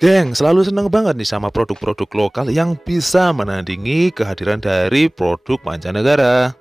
Geng, selalu seneng banget nih sama produk-produk lokal yang bisa menandingi kehadiran dari produk mancanegara.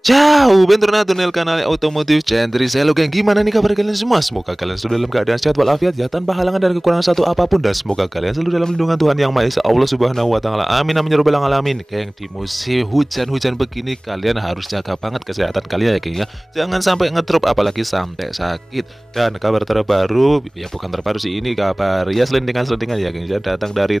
Ciao, bentornato tunnel kanal otomotif Cendri Selo geng Gimana nih kabar kalian semua? Semoga kalian sudah dalam keadaan sehat walafiat ya Tanpa halangan dan kekurangan satu apa pun. Dan semoga kalian selalu dalam lindungan Tuhan Yang Maha Esa Allah Subhanahu Wa Taala. Amin amin ya alamin. Geng di musim hujan-hujan begini Kalian harus jaga banget kesehatan kalian ya geng ya. Jangan sampai ngedrop apalagi sampai sakit. Dan kabar terbaru Ya bukan terbaru sih ini kabar Ya selentingan-selentingan ya geng ya. Datang dari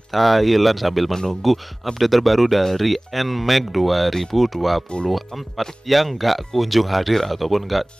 Thailand sambil menunggu update terbaru dari NMAX 2024 yang nggak kunjung hadir ataupun nggak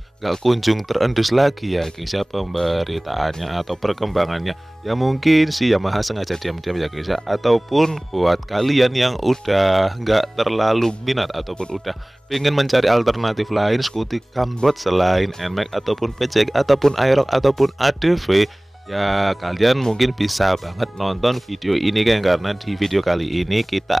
nggak kunjung terendus lagi ya. Guys ya pemberitaannya atau perkembangannya? Ya mungkin si Yamaha sengaja diam-diam ya guys ya. Ataupun buat kalian yang udah nggak terlalu minat ataupun udah pengen mencari alternatif lain skuti Cambot selain NMAX ataupun PCX ataupun Aerox ataupun ADV ya kalian mungkin bisa banget nonton video ini kan karena di video kali ini kita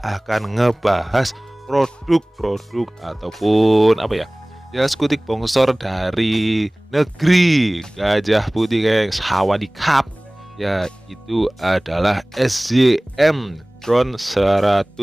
akan ngebahas produk-produk ataupun apa ya? Ya skutik bongsor dari negeri Gajah Putih geng Hawadi Cup. Ya itu adalah SJM drone 150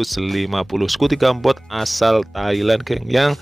skutik gampot asal Thailand geng. Yang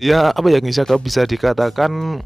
ya apa ya bisa bisa dikatakan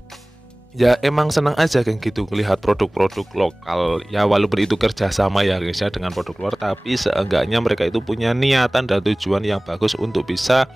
ya emang senang aja kayak gitu melihat produk-produk lokal. Ya walaupun itu kerjasama ya guys ya dengan produk luar tapi seenggaknya mereka itu punya niatan dan tujuan yang bagus untuk bisa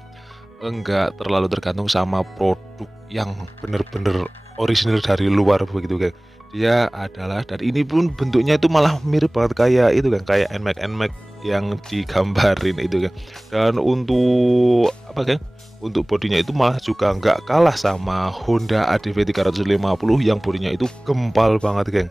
enggak terlalu tergantung sama produk yang bener-bener original dari luar begitu kayak dia adalah dan ini pun bentuknya itu malah mirip banget kayak itu kan kayak NMAX NMAX yang digambarin itu kan. Dan untuk apa kan untuk bodinya itu malah juga nggak kalah sama Honda ADV 350 yang bodinya itu gempal banget geng.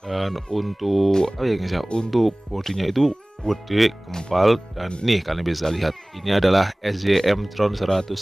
Dan untuk apa ya guys ya untuk bodinya itu gede gempal dan nih kalian bisa lihat ini adalah SJM Tron 150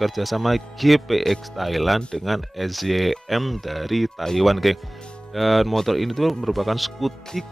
kerja sama GPX Thailand dengan SJM dari Taiwan geng. Dan motor ini tuh merupakan skutik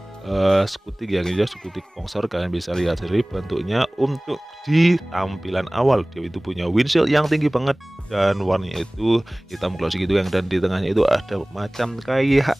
skutik ya ya skutik pongsor kalian bisa lihat sendiri bentuknya untuk di tampilan awal. Dia itu punya windshield yang tinggi banget dan warnanya itu hitam glossy gitu yang dan di tengahnya itu ada macam kayak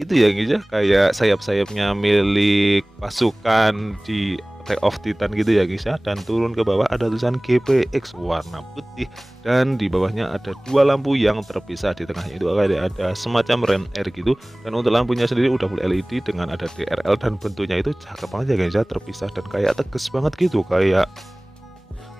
itu ya ya kayak sayap-sayapnya milik pasukan di Attack of Titan gitu ya guys ya. Dan turun ke bawah ada tulisan GPX warna putih. Dan di bawahnya ada dua lampu yang terpisah. Di tengahnya itu ada, ada semacam rem air gitu. Dan untuk lampunya sendiri udah full LED dengan ada DRL dan bentuknya itu cakep banget ya guys ya. Terpisah dan kayak tegas banget gitu. Kayak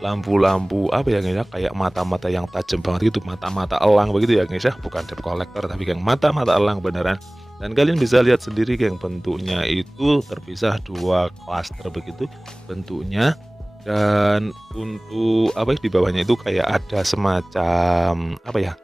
lampu-lampu apa ya guys ya? Kayak mata-mata yang tajam banget gitu. Mata-mata elang begitu ya guys ya. Bukan debt collector tapi kayak mata-mata elang beneran dan kalian bisa lihat sendiri yang bentuknya itu terpisah dua klaster begitu bentuknya. Dan untuk apa ya di bawahnya itu kayak ada semacam apa ya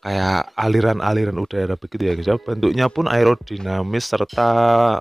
kayak aliran-aliran udara begitu ya guys ya bentuknya pun aerodinamis serta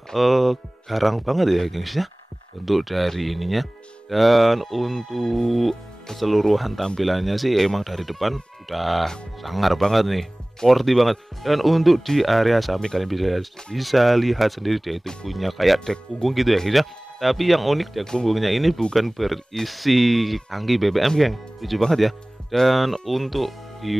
eh, garang banget ya guys ya. Untuk dari ininya. Dan untuk keseluruhan tampilannya sih emang dari depan udah sangar banget nih sporty banget. Dan untuk di area samping kalian bisa bisa lihat sendiri dia itu punya kayak dek punggung gitu ya guys ya. Tapi yang unik dek punggungnya ini bukan berisi tangki BBM geng. Lucu banget ya. Dan untuk di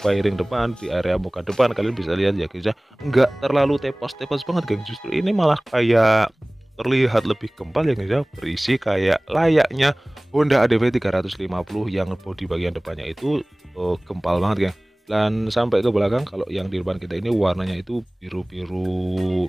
firing depan di area muka depan kalian bisa lihat ya guys ya. Nggak terlalu tepos-tepos banget geng. Justru ini malah kayak terlihat lebih gempal ya guys ya. Berisi kayak layaknya Honda ADV 350 yang bodi bagian depannya itu uh, gempal banget geng dan sampai ke belakang kalau yang di depan kita ini warnanya itu biru-biru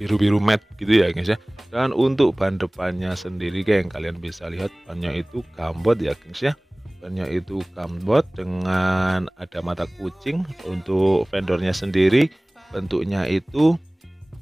biru-biru matte gitu ya guys ya. Dan untuk ban depannya sendiri geng kalian bisa lihat bannya itu gambot ya guys ya. Bannya itu gambot dengan ada mata kucing. Untuk vendornya sendiri bentuknya itu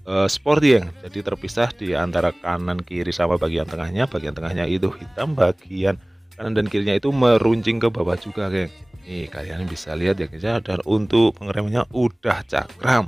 uh, sporty ya. Jadi terpisah di antara kanan kiri sama bagian tengahnya. Bagian tengahnya itu hitam bagian kanan dan kirinya itu meruncing ke bawah juga geng Nih kalian bisa lihat ya guys ya dan untuk pengeremannya udah cakram.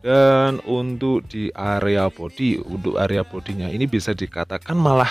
Dan untuk di area body untuk area bodinya ini bisa dikatakan malah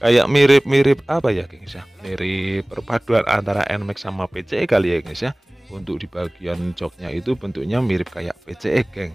kayak mirip-mirip apa ya guys ya? Mirip perpaduan antara NMAX sama PCE kali ya guys ya? Untuk di bagian joknya itu bentuknya mirip kayak PCE geng.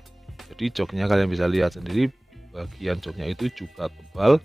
Jadi joknya kalian bisa lihat sendiri bagian joknya itu juga tebal.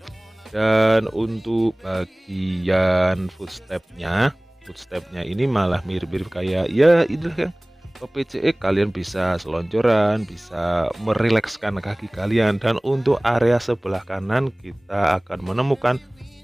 Dan untuk bagian footstepnya footstepnya ini malah mirip-mirip kayak ya itu kan PCX kalian bisa selonjoran, bisa merilekskan kaki kalian dan untuk area sebelah kanan kita akan menemukan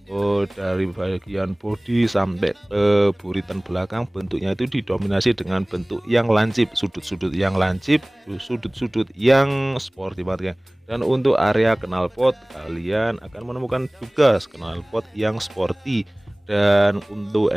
oh, dari bagian body sampai ke buritan belakang bentuknya itu didominasi dengan bentuk yang lancip, sudut-sudut yang lancip, sudut-sudut yang sporty banget ya. Dan untuk area knalpot kalian akan menemukan juga knalpot yang sporty dan untuk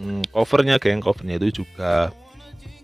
mm, covernya geng covernya itu juga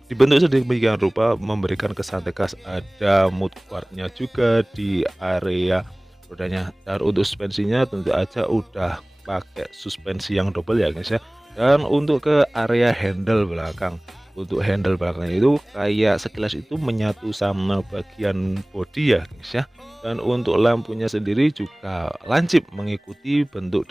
Dibentuk sedemikian rupa memberikan kesan tegas ada mood guardnya juga di area rodanya. Dan untuk suspensinya tentu aja udah pakai suspensi yang double ya guys ya. Dan untuk ke area handle belakang untuk handle belakang itu kayak sekilas itu menyatu sama bagian body ya guys ya. Dan untuk lampunya sendiri juga lancip mengikuti bentuk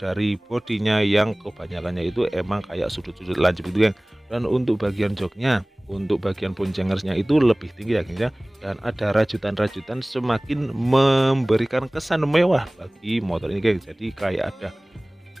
dari bodinya yang kebanyakannya itu emang kayak sudut-sudut lancip itu kan dan untuk bagian joknya untuk bagian poncengersnya itu lebih tinggi ya guys ya. Dan ada rajutan-rajutan semakin memberikan kesan mewah bagi motor ini guys. Jadi kayak ada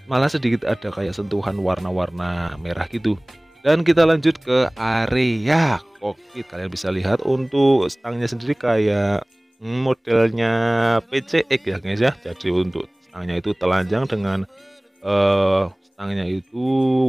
malah sedikit ada kayak sentuhan warna-warna merah gitu dan kita lanjut ke area kokpit. Kalian bisa lihat untuk stangnya sendiri kayak modelnya PCX ya guys ya. Jadi untuk stangnya itu telanjang dengan uh, stangnya itu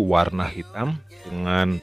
warna hitam dengan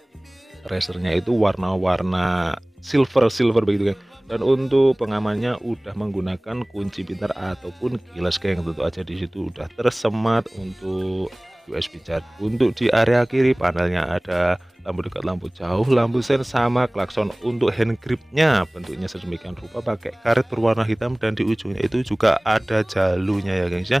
racernya itu warna-warna silver silver begitu kan dan untuk pengamannya udah menggunakan kunci pintar ataupun keyless geng tentu aja di situ udah tersemat untuk USB charge untuk di area kiri panelnya ada lampu dekat lampu jauh lampu sen sama klakson untuk hand gripnya. Bentuknya sedemikian rupa pakai karet berwarna hitam dan di ujungnya itu juga ada jalurnya ya guys ya.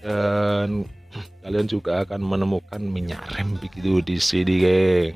Dan kalian juga akan menemukan minyak rem begitu di sini geng.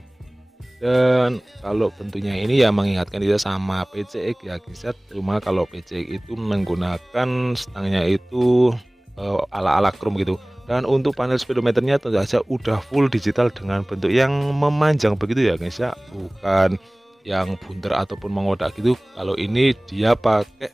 Dan kalau bentuknya ini ya mengingatkan dia sama PCX ya guys ya. Cuma kalau PCX itu menggunakan stangnya itu uh, ala-ala chrome gitu dan untuk panel speedometernya tentu saja udah full digital dengan bentuk yang memanjang begitu ya guys ya. Bukan yang bundar ataupun mengodak gitu. Kalau ini dia pakai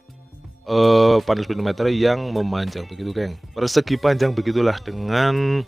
uh, panel speedometer yang memanjang begitu geng. Persegi panjang begitulah dengan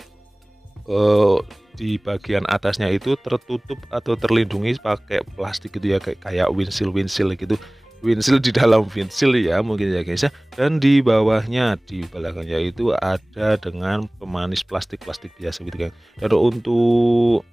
uh, di bagian atasnya itu tertutup atau terlindungi pakai plastik gitu ya kayak kayak windshield windshield gitu windshield di dalam windshield ya mungkin ya guys ya. Dan di bawahnya di belakangnya itu ada dengan pemanis plastik-plastik biasa gitu kan dan untuk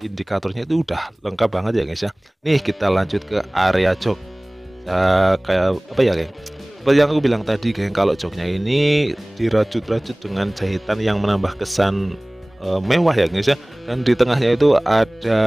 indikatornya itu udah lengkap banget ya guys ya. Nih kita lanjut ke area jok. Nah, kayak apa ya guys? Seperti yang aku bilang tadi kayak kalau joknya ini dirajut-rajut dengan jahitan yang menambah kesan uh, mewah ya guys ya. Dan di tengahnya itu ada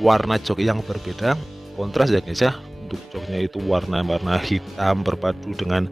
warna jok yang berbeda kontras ya guys ya untuk joknya itu warna-warna hitam berpadu dengan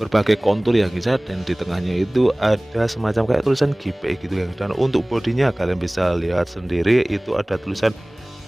berbagai kontur ya guys dan di tengahnya itu ada semacam kayak tulisan GP gitu ya. Dan untuk bodinya kalian bisa lihat sendiri itu ada tulisan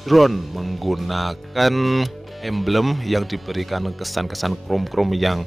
drone menggunakan emblem yang diberikan kesan-kesan krom-krom yang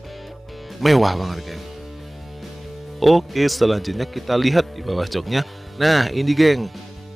mewah banget guys Oke selanjutnya kita lihat di bawah joknya. Nah ini geng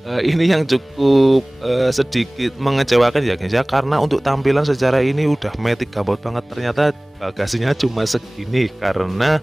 uh, Ini yang cukup uh, sedikit mengecewakan ya guys ya. Karena untuk tampilan secara ini udah metik gabut banget. Ternyata bagasinya cuma segini. Karena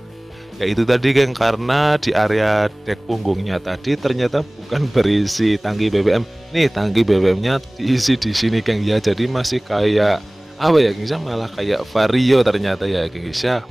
ya itu tadi geng. Karena di area dek punggungnya tadi ternyata bukan berisi tangki BBM Nih tangki BBM-nya diisi di sini geng ya. Jadi masih kayak apa ya guys ya? Malah kayak vario ternyata ya guys ya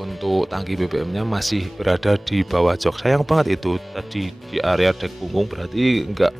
untuk tangki BBM-nya masih berada di bawah jok. Sayang banget itu tadi di area dek punggung berarti enggak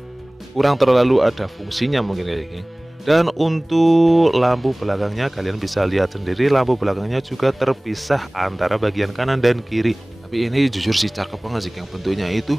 kurang terlalu ada fungsinya mungkin kayak gini. Dan untuk lampu belakangnya kalian bisa lihat sendiri lampu belakangnya juga terpisah antara bagian kanan dan kiri. Tapi ini jujur sih cakep banget sih yang bentuknya itu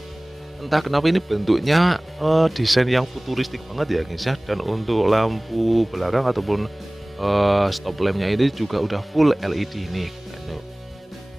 entah kenapa ini bentuknya uh, desain yang futuristik banget ya guys ya dan untuk lampu belakang ataupun uh, stop lampnya ini juga udah full LED nih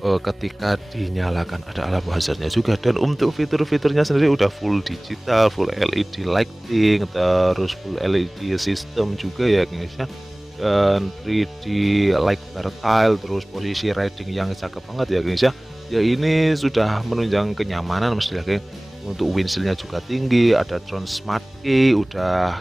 uh, ketika dinyalakan ada alarm hazardnya juga dan untuk fitur-fiturnya sendiri udah full digital full LED lighting terus full LED system juga ya guys ya. Dan 3D light bar tile terus posisi riding yang cakep banget ya guys ya. Ya ini sudah menunjang kenyamanan mesti ya untuk windshieldnya juga tinggi ada drone smart key udah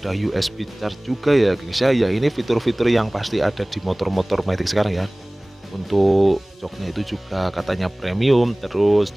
udah USB charge juga ya guys ya. Ya ini fitur-fitur yang pasti ada di motor-motor Matic sekarang ya untuk joknya itu juga katanya premium terus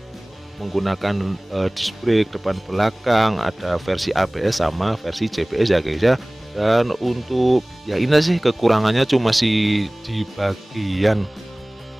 menggunakan uh, disc brake depan belakang ada versi ABS sama versi CBS ya guys ya. Dan untuk ya ini sih kekurangannya cuma sih di bagian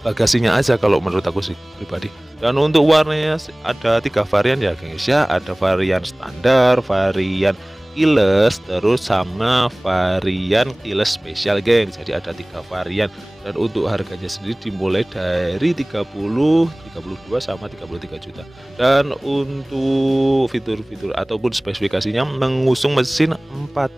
bagasinya aja kalau menurut aku sih pribadi. Dan untuk warnanya ada tiga varian ya guys ya. Ada varian standar varian keyless terus sama varian keyless spesial geng jadi ada tiga varian. Dan untuk harganya sendiri dimulai dari 30 32 sama 33 juta. Dan untuk fitur-fitur ataupun spesifikasinya mengusung mesin 4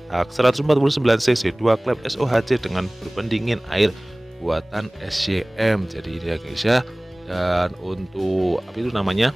ak 149 cc 2 klep SOHC dengan berpendingin air buatan SCM jadi ini ya guys ya. Dan untuk apa itu namanya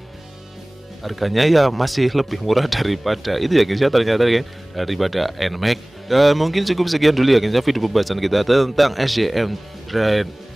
harganya ya masih lebih murah daripada itu ya guys ya ternyata ya daripada NMAX. Dan mungkin cukup sekian dulu ya guys ya video pembahasan kita tentang SJM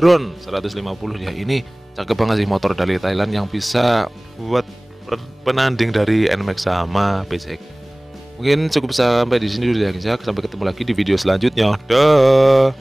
Drone 150 ya ini cakep banget sih motor dari Thailand yang bisa buat penanding dari NMAX sama PCX mungkin cukup sampai di sini dulu ya guys ya sampai ketemu lagi di video selanjutnya. Dah